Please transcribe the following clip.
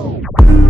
Oh.